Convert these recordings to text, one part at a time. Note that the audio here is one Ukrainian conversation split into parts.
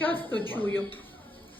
часто чую.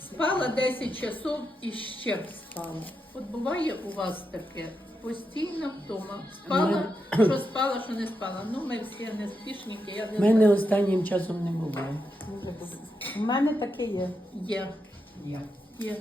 Спала 10 часов і ще спала. От буває у вас таке. Постійно вдома. Спала, що спала, що не спала. Ну, ми всі не спішники, я не У мене останнім часом не буває. У мене таке є. Є. Я. Є.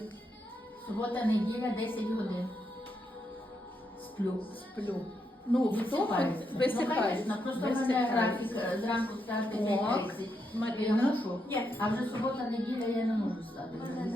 Субота, неділя, 10 годин. Сплю. Сплю. Ну, вдома Висипаюся. Ну, звісно, просто в мене графік е, зранку стати О, 5.30. Я Маріна, мушу. А вже субота, неділя я не можу стати.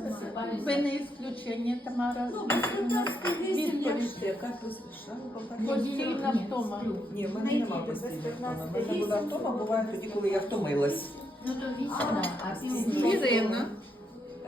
ви Висипаюся. не ісключення, Тамара. Ну, без 15-8 Відповідь. яка постійна Постійна Ні, втома. сплю. Ні, в мене Неділю нема без постійної 15 мене була втома, буває тоді, коли я втомилась. Ну то 8, да, а пів Ірина.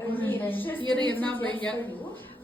Ні, День. Ірина, ви як?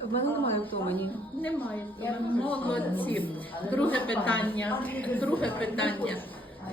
В мене немає втоми. Немає. Я Молодці. Друге питання. Друге питання.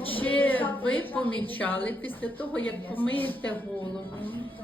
Чи ви помічали після того, як помиєте голову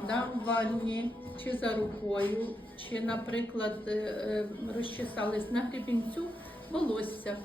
да, в ванні, чи за рукою, чи, наприклад, е, е, розчесались на гребінцю, волосся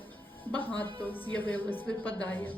багато з'явилось, випадає.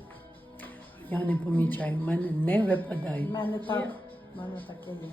Я не помічаю, в мене не випадає. У мене так. У мене таке є.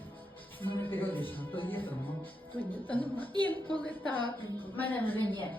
Ну, не періодично, то є, то нема. То ні, то нема. Інколи так. У мене вже ні.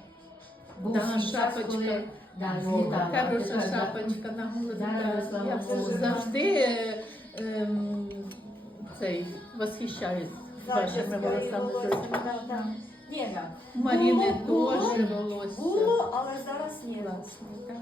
Був Да, свій час, шапочка. коли да, Во, злітала. Хороша Тепер, да. шапочка на голові. Зараз, да. слава Я Богу. завжди е, ем, цей восхищаюсь вашими волосами. да, да. Ні, У Маріни Було, було. теж волосся. було, але зараз ні.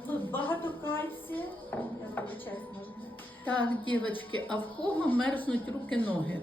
Ну, багато кальцію. Я вибачаюсь, можна. Так, дівчатки, а в кого мерзнуть руки ноги?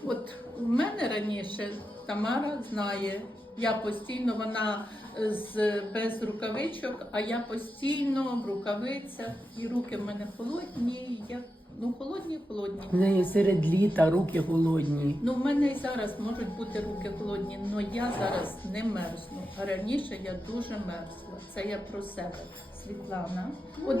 От в мене раніше Тамара знає, я постійно вона з без рукавичок, а я постійно в рукавицях, і руки в мене холодні, як ну холодні, холодні. В неї серед літа руки голодні. Ну, в мене і зараз можуть бути руки холодні, але я зараз не мерзну. А раніше я дуже мерзла. Це я про себе. Світлана. От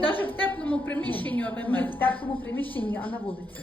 навіть в теплому приміщенні, а ви Ні, в теплому приміщенні, а на вулиці.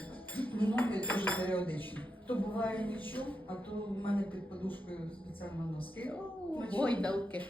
Ноги теж періодично. То буває нічого, а то в мене під подушкою спеціально носки. Гойдалки.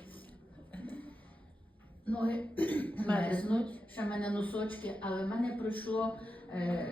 Ноги мерзнуть, ще в мене носочки, але в мене пройшло е,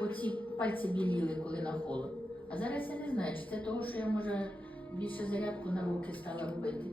оці пальці біліли, коли на холод. А зараз я не знаю, чи це того, що я може більше зарядку на руки стала робити.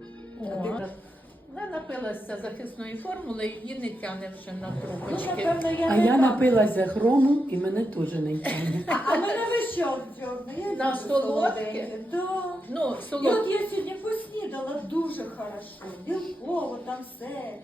О, Вона напилася захисної формули, її не тягне вже на Ну, трубочки. напевно, я А я так. напилася хрому і мене теж не тягне. А мене весь час чорно. На солодке? Да. Ну, І от я сьогодні поснідала дуже хорошо, білково там все.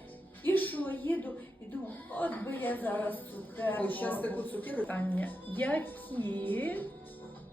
І що, їду, і думаю, от би я зараз цукерку. Ось зараз таку цукерку. питання. Які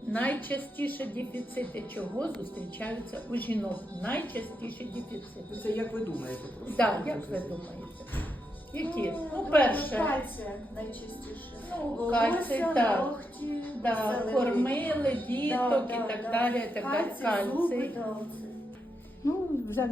найчастіше дефіцити чого зустрічаються у жінок? Найчастіше дефіцити. Це як ви думаєте просто? Так, як ви думаєте? Які? Ну, думаю, перше, Кальція найчастіше. ну, кальцій, Волосся, так. ногті, Да, зелені. кормили діток Да, і так да. далі, і так далі. Кальцій, зуби, Кальцій. да, оце. Ну, вже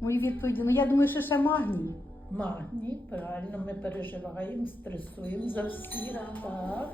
мої відповіді. Ну, я думаю, що ще магній. Магній, правильно, ми переживаємо, стресуємо за всіх. Так.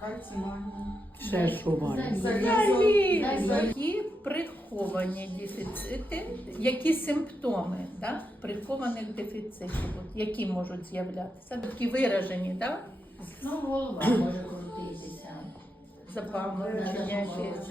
Кальцій, магній. Ще що. Які приховані дефіцити, які симптоми да, прихованих дефіцитів, які можуть з'являтися? Такі виражені, да? Ну, голова може. Запаморочення, якісь,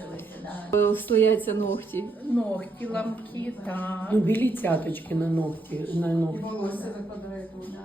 Да. Стояться ногті. ногті, ламки, так. Ну, білі цяточки на ногті, на ногті. волосся випадає тут. Да.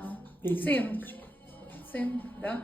Білі. Цинк, цинк, да?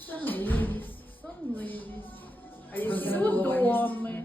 Сонливість. сонливість, судоми,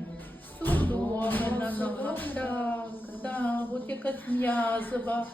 судоми на ногах, так, так, от якась м'язова,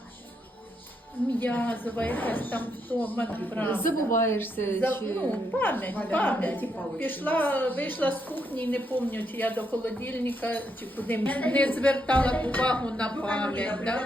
м'язова, якась там втома, правда. Забуваєшся За, чи ну, пам'ять, пам'ять. Пішла, вийшла з кухні і не пам'ятаю, чи я до холодильника, чи куди не звертала увагу на пам'ять. Да?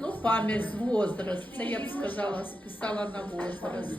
Ну, пам'ять з возраст, це я б сказала, списала на возраст.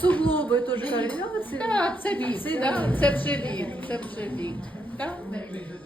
суглоби теж кажуть, а це Так, це вік, Це да, це вже вік, це вже вік. Да?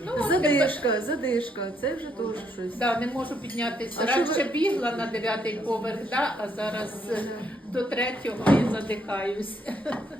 Ну, от тепер- задишка, задишка, це вже теж щось. Да, не можу піднятися. А що Раніше ви- бігла на дев'ятий поверх, да, а зараз е, до третього і задихаюсь.